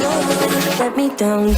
let me down.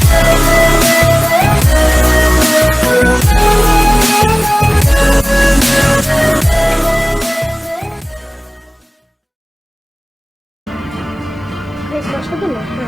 Kayıt başladı mı? Ha.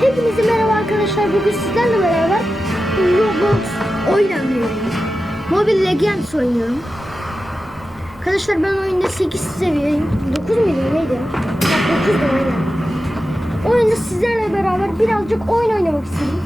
Hepinize merhaba arkadaşlar. Bugün sizlerle beraber Roblox oynamıyorum. Mobile Legends oynuyorum. Arkadaşlar ben oyunda 8 seviyeyim. 9 muydu neydi? Ya 9'du aynen. Oyunda sizlerle beraber birazcık oyun oynamak istedim.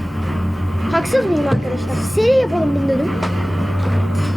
Haksız mıyım arkadaşlar? Seri yapalım bunu dedim.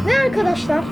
Ve arkadaşlar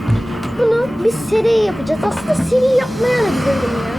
bunu biz seri yapacağız. Aslında seri yapmaya da bilirdim ya.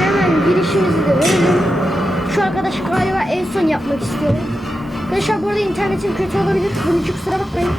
Hemen girişimizi de verelim. Şu arkadaş galiba en son yapmak istiyorum. Arkadaşlar bu arada internetim kötü olabilir. Bunun için kusura bakmayın.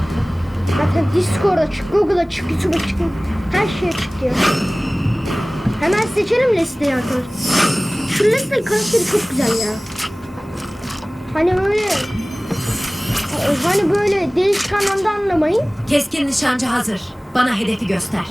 Zaten Discord'a çık, Google'a çık, YouTube'a çık. Her şeye çıkıyor. Hemen seçelim listeyi arkadaşlar. Şu Leslie karakteri çok güzel ya. Hani böyle hani böyle değişik anlamda anlamayın. Keskin nişancı hazır. Bana hedefi göster.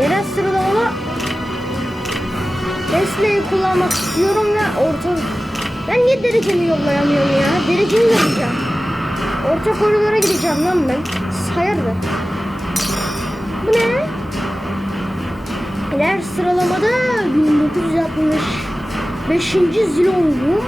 Yerel sıralama Tesla'yı kullanmak istiyorum ve orta... Ben niye derecemi yollayamıyorum ya? Derecemi yollayacağım. Orta koridora gideceğim lan ben. Hayırdır? Bu ne? İler sıralamada 1965. Zilong'um.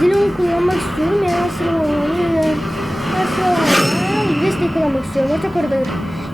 Zilong kullanmak istiyorum ya sıralamada. Ben sıralamada Destek kullanmak istiyorum. Orta koridora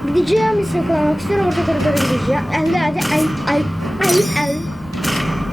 gideceğim. Destek kullanmak istiyorum. Orta koridora gideceğim. El hadi el el el el.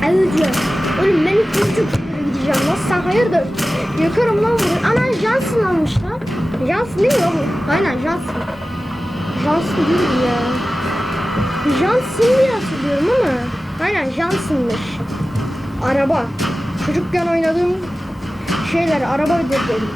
El diyor. Oğlum ben ilk çocuk gideceğim. Nasıl sen hayırdır? Yakarım lan bunu. Ana Johnson almış lan. Johnson değil mi o bu? Aynen Johnson. Johnson değil ya. Johnson diye hatırlıyorum ama. Aynen Johnson'mış. Araba. Çocukken oynadığım şeyler araba dedim.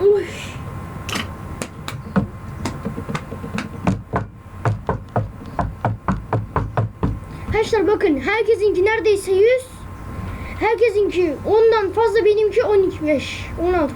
Uy. Arkadaşlar bakın herkesinki neredeyse 100. Herkesinki ondan fazla benimki 12 5 16.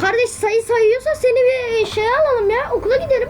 Kardeş sayı sayıyorsa seni bir şey alalım ya okula gidelim.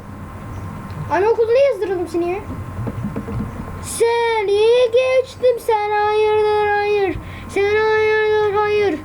Anaokuluna yazdıralım seni ya. Seni geçtim sen hayırdır hayır. Sen hayırdır hayır.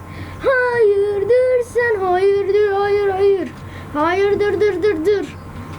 Hayırdır sen hayırdır hayır hayır. Hayırdır dır dır dır.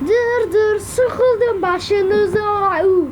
Dır dır sıkıldım başınıza. Uu.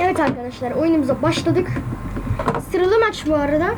Evet arkadaşlar oyunumuza başladık. Sıralı maç bu arada.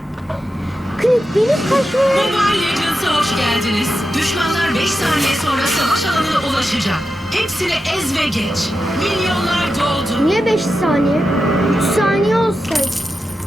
Klik benim kaçmaya. Mobile Legends'a hoş geldiniz. Düşmanlar 5 saniye sonra savaş alanına ulaşacak. Hepsini ez ve geç. Milyonlar doldu. Niye 5 saniye? 3 saniye olsaydı.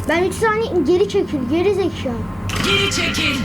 Ben 3 saniye geri çekil, geri zekalı. Geri çekil.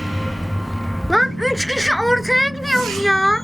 Lan 3 kişi ortaya gidiyoruz ya.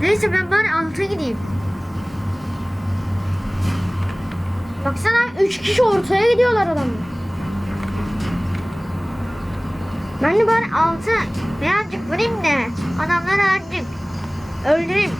Neyse ben bari alta gideyim. Baksana 3 kişi ortaya gidiyorlar adamlar. Ben de bari altı birazcık vurayım da adamları azıcık öldüreyim.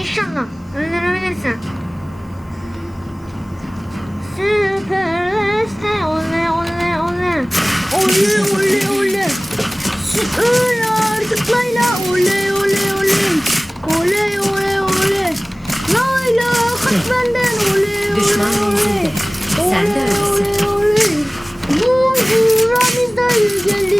İnşallah öldürebilirsin.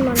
Vuracak büyük ihtimalle.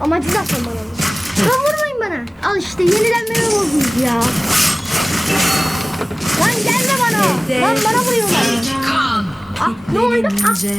Amacı zaten bana vuracak. Lan vurmayın bana. Al işte yenilenmeye bozdunuz ya. Lan gelme bana. Lan bana vuruyorlar. Ah, ne oldu? Ah, Gelince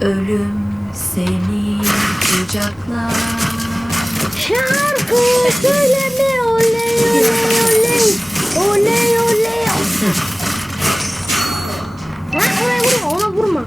ölüm seni kucaklar. Şarkı söyleme oley oley oley. Oley oley. Lan oraya vurma ona vurma.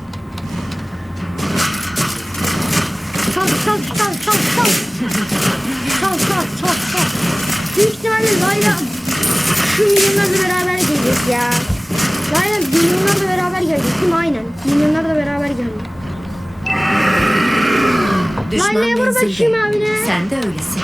Çal çal çal çal çal. Çal çal çal. Büyük ihtimalle Layla şu milyonlarla beraber gelecek ya. Layla milyonlarla beraber gelecek değil mi? Aynen. Milyonlarla beraber geldi. Düşman Layla'ya vur bakayım abine. Sen de öylesin.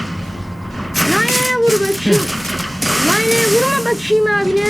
Layla'ya vur bakayım. Layla vurma bakayım abine.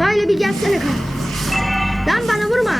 Layla bir gelsene kanka. Lan bana vurma.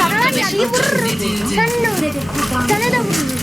Ya bir vururum. Sen de vur. Sana da vururum.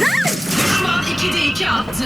Lan! Düşman 2'de 2 attı.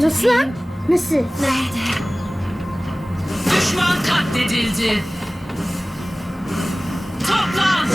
Nasıl lan? Nasıl? Nerede? Düşman katledildi. Toplan.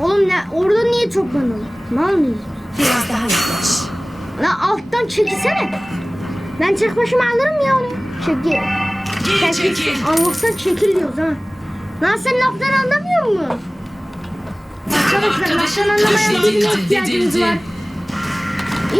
Oğlum ne? Orada niye toplanalım? Mal mıyız? Biraz daha yaklaş. Lan alttan çekilsene. Ben tek başıma alırım ya onu. Çekil. Geri Çekil. Allah'tan çekil diyoruz ha. Lan sen laftan anlamıyor musun? Arkadaşlar laftan anlamayan birine ihtiyacımız var.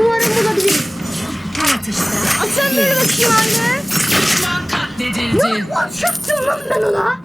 Umarım bulabiliriz. Tartışsa. Sen böyle bakayım anne. Düşman katledildi. Lan uçaktım lan ben ona.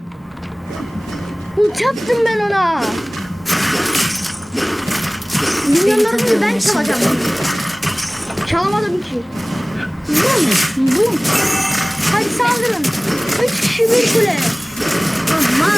Uçaktım ben ona. Milyonlarını ben çalacağım. Çalamadım ki. Bum bum. Hadi saldırın. Üç kişi bir kule. Aman.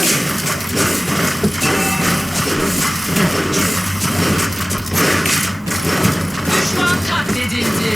Düşman katledildi.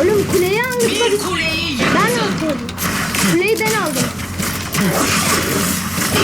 Oğlum kuleyi aldık. Bir kuleyi Ben yıktı. aldım. Kuleyi ben aldım.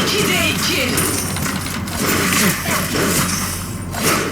2'de 2.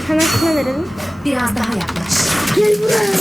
Hemen şuna verelim. Biraz daha yaklaş. Gel buraya.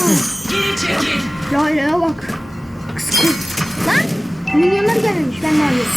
Geri çekil. Layla'ya bak. Kız. Lan milyonlar gelmemiş ben ne alıyorum.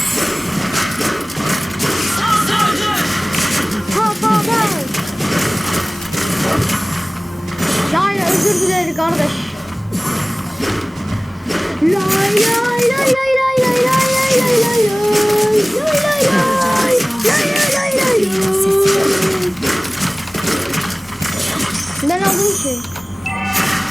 Ha ha ha. Layla özür dilerim kardeş. Lay lay lay lay lay lay lay lay lay lay lay lay lay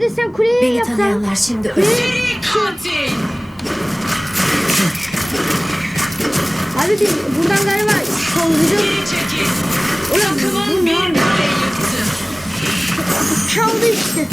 Kardeş sen kuleyi Beni yapsan. tanıyanlar şimdi öyle. Seri katil. Abi biz buradan galiba kaldıracağız. Geri çekil. Takımın bir kule yıktı. Çaldı işte.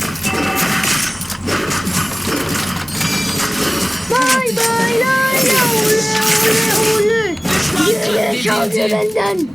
Bay bay lay la ole ole ole. Düşman Yine çaldı katledildi. benden.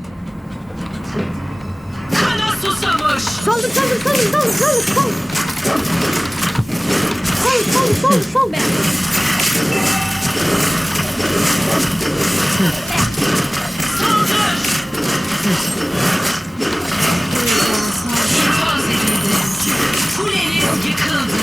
Kana susamış. Saldır saldır saldır saldır saldır saldır. Saldır saldır saldır saldır. Saldır. İnfaz edildi. Kuleniz yıkıldı.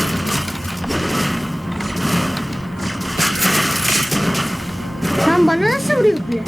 Sen bana nasıl vuruyor kule?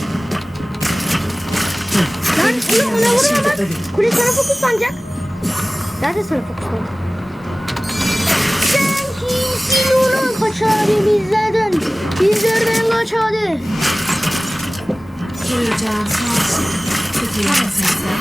Lan oğlum ona vurma lan. Kule sana fokuslanacak. Nerede sana fokuslanacak? Oğlum? Kaç hadi bizlerden. Bizlerden kaç hadi. Duyacağım son şey. Kötüyüm sesle.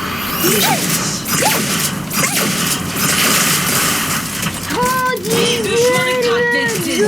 Hadi düşmanı katlettin.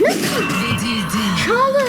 Nasıl? Çaldı.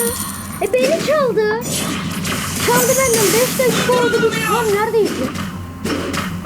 E beni çaldı. Çaldı benden. 5 dakika oldu. Biz tam neredeyiz?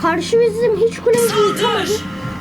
Karşı bizim hiç kulemizi yıkamadı.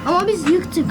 Ama biz yıktık.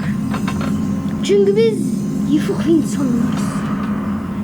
Çünkü biz yıkık insanlarız.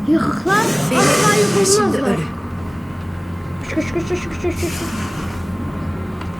Yıkıklar asla yıkılmazlar. Koş koş koş koş koş koş.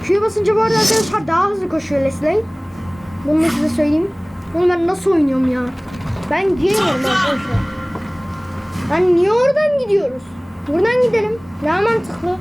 Q'ya basınca bu arada arkadaşlar daha hızlı koşuyor Leslie. Bunu da size söyleyeyim. Oğlum ben nasıl oynuyorum ya? Ben diyemiyorum arkadaşlar. Lan niye oradan gidiyoruz? Buradan gidelim. Daha mantıklı.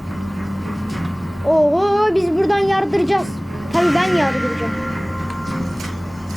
Oho biz buradan yardıracağız. Tabii ben yardıracağım.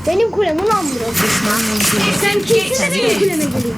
Benim kulem ulan burası. Sen kimsin de benim kuleme geliyorsun?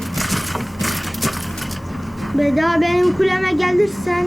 Ve daha benim kuleme gelirsen.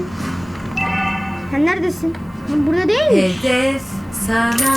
Sen neredesin? Burada değil mi? Hedef sana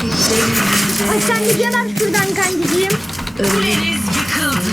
kilitlenince. Ay sen bir geber şuradan kankacığım. Kuleniz yıkıldı.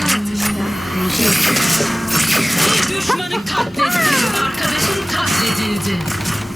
Bir düşmanı katledildi. Arkadaşın katledildi.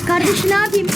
Kardeş ne yapayım?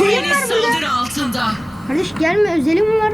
Özelim var burada. altında. Kardeş gelme özelim var.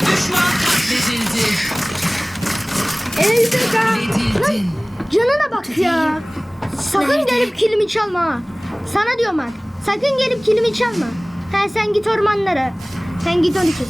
Düşman katledildi. Lan Katledildin. canına bak ya. Sakın gelip kilimi çalma. ha. Sana diyorum bak. Sakın gelip kilimi çalma. Ha, sen git ormanlara. Sen git onu kes.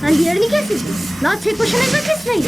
Hani diğerini kesin. Lan tek başınıza kesmeyin.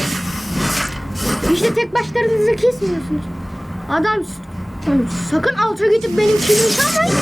İşte tek başlarınızı kesmiyorsunuz. Adam sakın alta gidip benim kilimi çalmayın.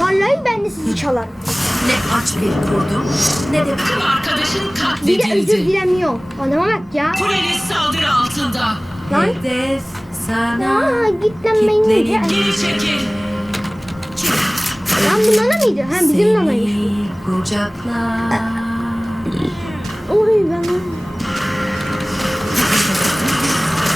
Vallahi ben de sizi çalarım. Ne aç bir kurdum ne de Takım arkadaşın Bir de özür katledildi. dilemiyor. Adama bak ya. Kuleniz saldırı altında. Lan. hedef sana Aa git lan beni. kitlenince Geri çekil. Lan bu nana mıydı? Ha bizim nanaymış. seni kucaklar. Oy ben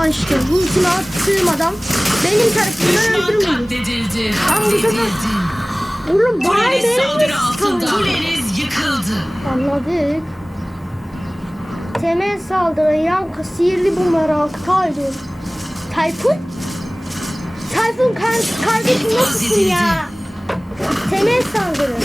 Aşkım ultimi attığım adam benim tarafımdan katledildi. Lan bu sefer-. Oğlum bana saldırı altında. Kuleniz yıkıldı. Anladık. Temel saldırı yan sihirli bumerang Tayfun. Tayfun? Tayfun kar kardeşim nasılsın ya? Temel saldırı.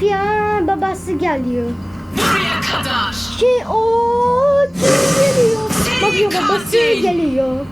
Mafya babası geliyor. Buraya kadar. Ki o kim geliyor? Seri Mafya babası katil. geliyor.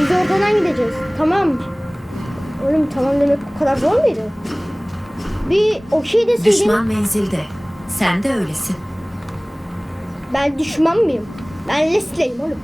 Biz oradan gideceğiz. Tamam. Oğlum tamam demek bu kadar zor muydu? Bir okey desin Düşman menzilde. Sen de öylesin. Ben düşman mıyım? Ben Leslie'yim oğlum.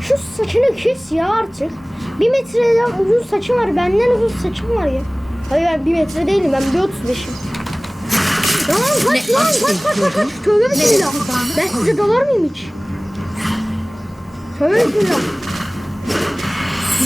Şu saçını kes ya artık. Bir metreden uzun saçım var. Benden uzun saçım var ya. Hayır ben bir metre değilim. Ben bir otuz beşim. Lan kaç lan aç kaç kaç kaç kaç. Tövbe bismillah. Ben size dalar mıyım hiç? Tövbe bismillah.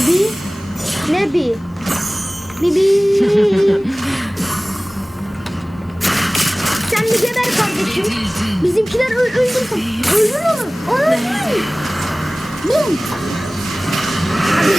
Bir. Ne bir? Bir bir. Sen bir geber kardeşim. Bizimkiler öl öldür. Öldür onu. Onu öldür. Bum. Abi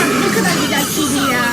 ben ne kadar güzel çizdi ya.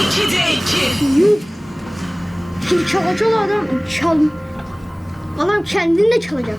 İkide iki. Yuh. Şimdi çalacalı adam çal. Adam kendini de çalacak.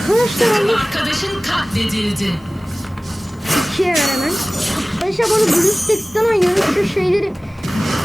Arkadaşlar Takım arkadaşın katledildi. ikiye ver hemen. Arkadaşlar bana BlueStacks'ten oynuyorum. Şu şeyleri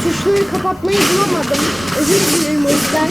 tuşları kapatmayı bulamadım. Özür dilerim o yüzden.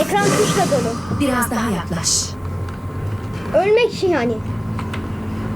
Ekran tuşla dolu. Biraz daha yaklaş. Ölmek için yani.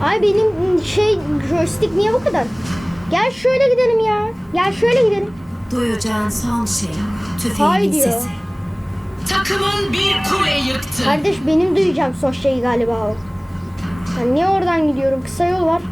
Ay benim şey joystick niye bu kadar? Gel şöyle gidelim ya. Gel şöyle gidelim. Duyacağın son şey ya. sesi. Takımın bir kule yıktı. Kardeş benim duyacağım son şeyi galiba o. Ben niye oradan gidiyorum? Kısa yol var.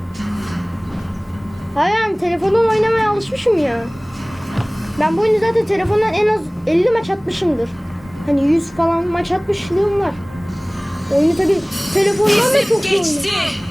Hayır yani telefondan oynamaya alışmışım ya. Ben bu oyunu zaten telefondan en az 50 maç atmışımdır. Hani 100 falan maç atmışlığım var. Oyunu tabi telefondan da çok iyi oynuyorum.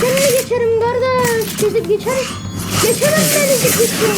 Seninle geçerim kardeş. Gezip geçeriz. Geçerim gezip geçerim.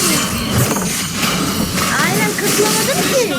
Aynen katılamadım ki.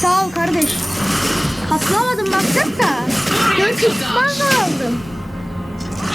Sağ ol kardeş. Katlamadım baksak da. Ben kısmaz aldım.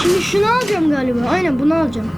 Şimdi şunu alacağım galiba. Aynen bunu alacağım.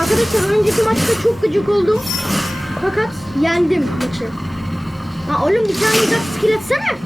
Arkadaşlar önceki maçta çok gıcık oldum. Fakat yendim maçı. Ha oğlum bir tane daha skill etsene.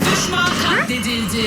Düşman katledildi.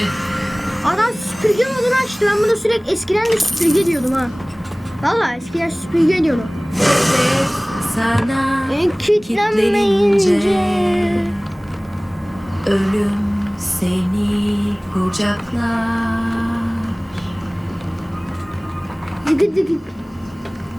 Adam süpürge modunu açtı. Ben bunu sürekli eskiden de süpürge diyordum ha. Valla eskiden süpürge diyordum. Sana E, kitlenmeyince. ölüm seni kucaklar. Dıgı dıgı.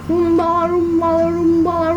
Rum. Bala rumba rumba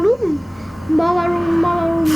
rum.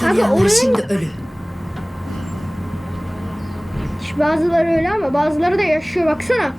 Tanıyanlar oraya- şimdi ölü. Bazıları öyle ama bazıları da yaşıyor baksana.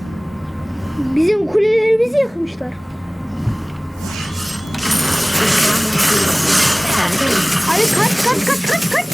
Bizim kulelerimizi öylesin. Hadi kaç kaç kaç kaç kaç.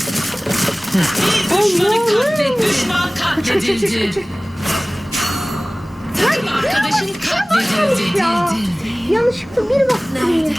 Bir düşmanı katlet. Düşman katledildi. Takım arkadaşın katledildi. Ya. Yanlışlıkla bir baktım. Nerede?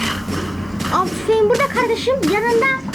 Al tüfeğin burada kardeşim yanında.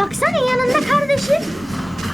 Baksana yanında kardeşim.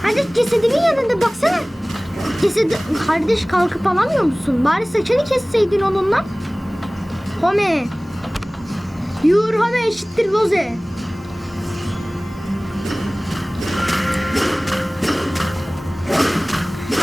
Hadi cesedimin yanında baksana. Cesedi... Kardeş kalkıp alamıyor musun? Bari saçını kesseydin onunla. Home. Yur home eşittir boze.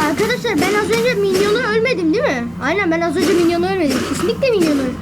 Arkadaşlar ben az önce minyonu ölmedim değil mi? Aynen ben az önce minyonu ölmedim. Kesinlikle minyonu ölmedim.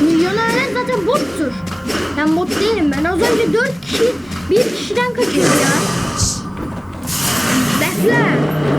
Minyonu ölen zaten bottur. Ben bot değilim. Ben az önce 4 kişi Bir kişiden kaçıyor ya. Bekle.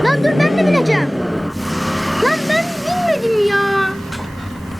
Lan dur ben de bineceğim. Lan ben binmedim ya.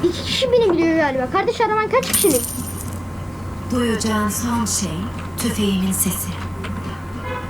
İki kişi binebiliyor galiba. Kardeş araban kaç kişilik? Duyacağın son şey tüfeğimin sesi.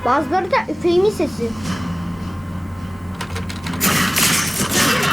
Bazıları da üfeğimin sesi.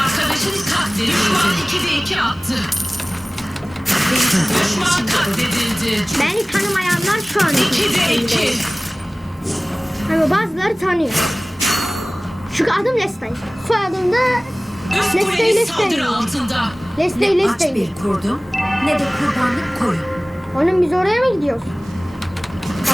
Arkadaşın katledildi. Düşman 2'de 2 attı. Düşman katledildi. Beni tanımayanlar şu an 2'de 2. Ama bazıları tanıyor. Çünkü adım Lestay. Soyadım da Üst Lestay kuleniz Lestay. saldırı altında. Lestay Ne aç Lestay. bir kurdum ne de kurbanlık koyun. Onun biz oraya mı gidiyoruz?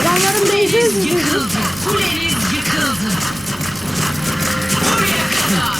Adamların Kuleniz beyzi yıkıldı. Kuleniz yıkıldı. Buraya kadar.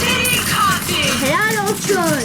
Seri katil. Helal olsun.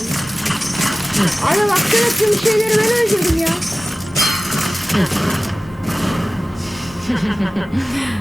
Abi baksana tüm şeyleri ben öldürdüm ya.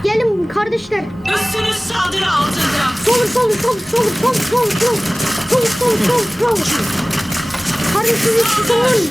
Gelin kardeşler. Üstünüz saldırı altında. Sol sol sol sol sol sol sol sol sol sol sol. Kardeşiniz tutun.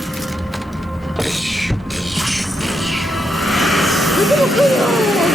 Hadi bakalım.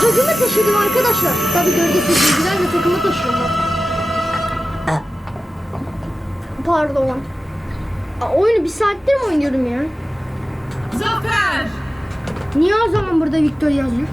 Takımı taşıdım arkadaşlar. Tabii gölgesiz de takımı taşıyorum. Pardon. Aa, oyunu bir saattir mi oynuyorum ya? Zafer. Niye o zaman burada Victor yazıyor?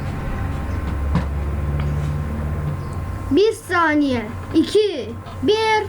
Bir saniye. iki, bir.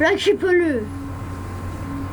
Rakip ölü.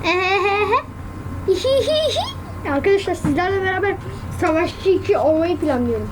Arkadaşlar sizlerle beraber Savaşçı 2 olmayı planlıyorum.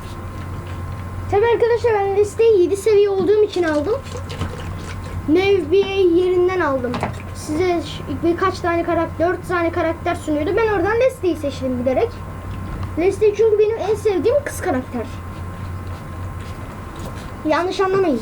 Tabii arkadaşlar ben listeyi 7 seviye olduğum için aldım. Nevbiye yerinden aldım. Size birkaç tane karakter, 4 tane karakter sunuyordu. Ben oradan Leslie'yi seçtim giderek. Leslie çünkü benim en sevdiğim kız karakter. Yanlış anlamayın.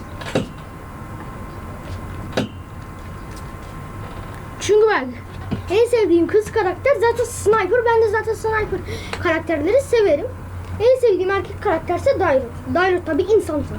Çünkü bak en sevdiğim kız karakter zaten sniper. Ben de zaten sniper karakterleri severim. En sevdiğim erkek karakterse Dairot. Dairot tabii insansa.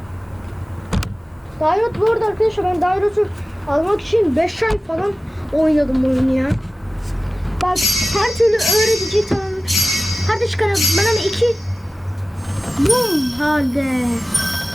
Dairot bu arada arkadaşlar ben Dairot'u almak için 5 ay falan oynadım oyunu ya. Bak her türlü öğretici tamam. Kardeş kanal bana bir iki. Bum halde.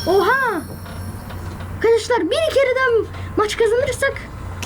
Oha. Arkadaşlar bir kere daha maç kazanırsak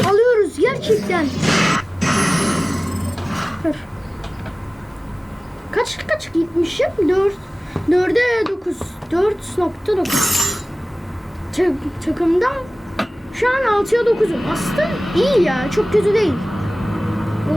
alıyoruz gerçekten. Dur. Kaç kaç gitmişim? 4 4'e 9. 4.9. Tık, takımdan şu an 6'ya 9'um. Aslında iyi ya. Çok kötü değil.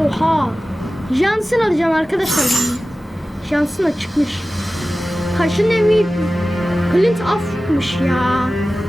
Oha. Johnson alacağım arkadaşlar. Johnson çıkmış. Kaşın MVP Clint afmış ya.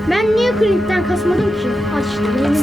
Ben niye Clint'ten kasmadım ki? Açtı ederim.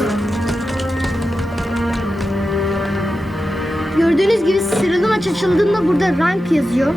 Gördüğünüz gibi sıralı maç açıldığında burada rank yazıyor.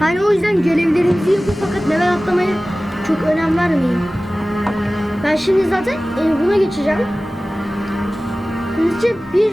Hani o yüzden görevlerinizi yapın fakat level atlamaya çok önem vermeyin. Ben şimdi zaten e, buna geçeceğim. Hızlıca bir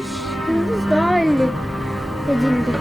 yıldız daha elde edildi.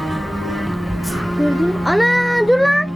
Gördün? Ana dur lan.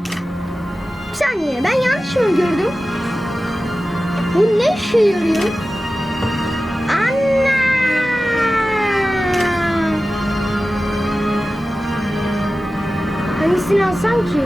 Bir saniye ben yanlış mı gördüm? Bu ne işe yarıyor? Anna! Hangisini alsam ki?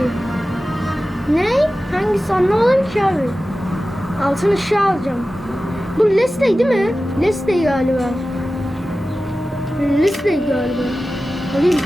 Ne? Hangisi anlamadım ki abi. Altın ışığı alacağım. Bu Leslie değil mi? Leslie galiba. Leslie galiba. Alayım.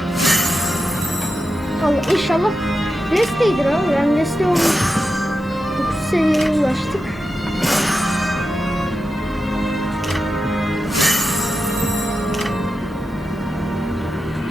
Allah inşallah Leslie'dir abi. Yani Leslie olmuş. 9 seviyeye ulaştık.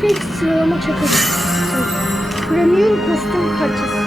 Tek sıralama çakısı. Premium kostüm parçası.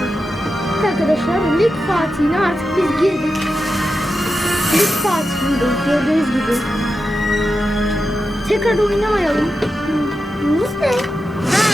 Evet Arkadaşlar Lig Fatih'ine artık biz girdik. Lig Fatih'indeyiz gördüğünüz gibi. Tekrar oynamayalım. Bu ne? Ha.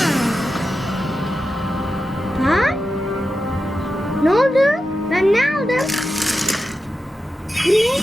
Ha? Ne oldu? Ben ne aldım? Bu ne?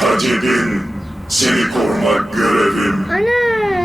Hadi bin. Seni korumak görevim. Ana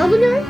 Ha bu ne?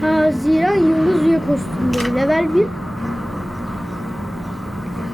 Haziran Yıldız Üye kostümleri level 1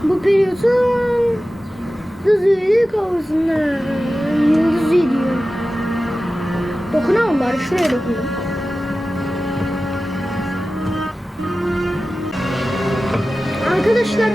Bu periyotun hızlı kavusunda yıldız ediyor. Dokunalım bari şuraya dokunalım. Arkadaşlar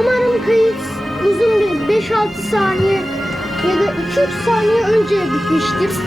umarım kayıt uzun bir 5-6 saniye ya da 2-3 saniye önce bitmiştir.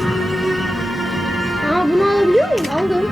Aa bunu alabiliyor muyum? Aldım.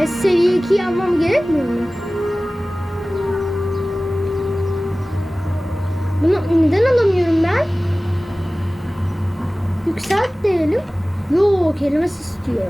E, seviye 2'yi almam gerekmiyor mu? Bunu neden alamıyorum ben? Yükselt diyelim. Yok elmas istiyor.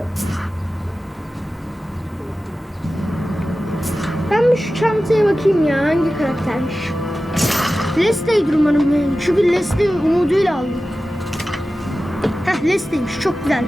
Ben bir şu çantaya bakayım ya hangi karaktermiş. Leslie'dir umarım benim. Çünkü Leslie umuduyla aldım. Heh Leslie'ymiş çok güzel.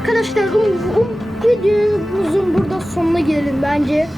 Arkadaşlar um, um, videomuzun burada sonuna gelelim bence.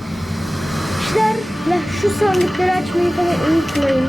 İşler şu sandıkları açmayı falan unutmayın.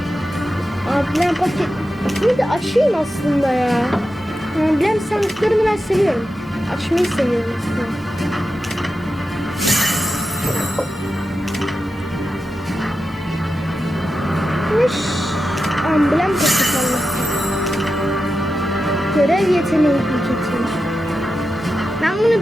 Aa, Blem paketini de açayım aslında ya. Yani Blem sandıklarını ben seviyorum. Açmayı seviyorum aslında.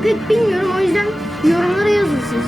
Pek bilmiyorum o yüzden yorumlara yazın siz.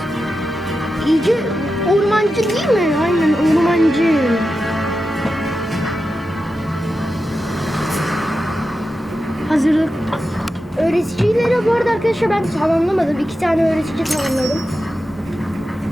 İyice ormancı değil mi? Aynen ormancı. Hazırlık. Öğreticilere bu arada arkadaşlar ben tamamlamadım. İki tane öğretici tamamladım.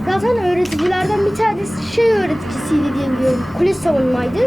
Zaten öğreticilerden bir tanesi şey öğreticisiydi diye biliyorum. Kule savunmaydı.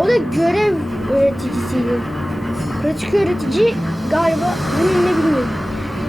O da görev öğreticisiydi. Pratik öğretici galiba bunun ne bilmiyorum.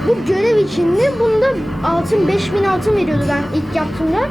Bu görev içinde bunda altın 5000 altın veriyordu ben ilk yaptığımda.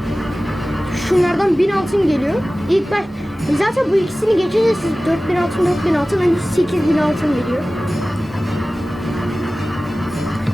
Şunlardan 1000 altın geliyor. İlk baş zaten bu ikisini geçince siz 4000 altın 4000 altın hani 8000 altın veriyor.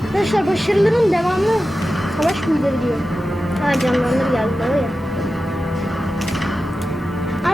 Arkadaşlar başarıların devamlı savaş müdürü diyor. Ha canlandır geldi bana ya.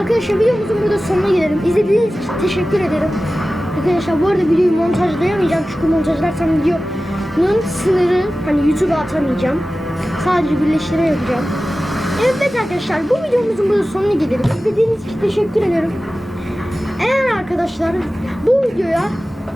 Arkadaşlar videomuzun burada sonuna gelelim. İzlediğiniz için teşekkür ederim. Arkadaşlar bu arada videoyu montajlayamayacağım çünkü montajlarsam videonun sınırı hani YouTube'a atamayacağım. Sadece birleştirme yapacağım. Evet arkadaşlar bu videomuzun burada sonuna gelelim. İzlediğiniz için teşekkür ederim. Eğer arkadaşlar bu videoya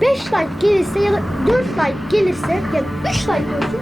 5 like gelirse ya da 4 like gelirse ya da 3 like olsun.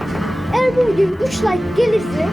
Eğer bu videoya 3 like gelirse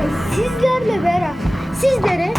e, sizlerle beraber sizlere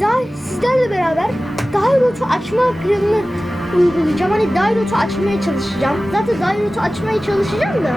daha sizlerle beraber Dairotu açma planını uygulayacağım. Hani Dairotu açmaya çalışacağım. Zaten Dairotu açmaya çalışacağım da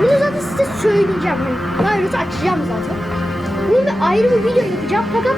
bunu zaten size söyleyeceğim. Hani Dairotu açacağım zaten. Bunun da ayrı bir video yapacağım. Fakat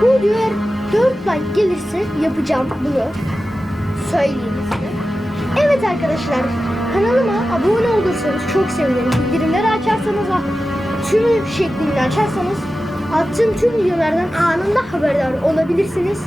bu eğer 4 like gelirse yapacağım bunu. Söyleyeyim size. Evet arkadaşlar kanalıma abone olursanız çok sevinirim. Bildirimleri açarsanız ve tümü şeklinde açarsanız attığım tüm videolardan anında haberdar olabilirsiniz.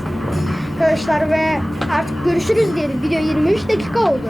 Arkadaşlar ve artık görüşürüz diyelim. Video 23 dakika oldu.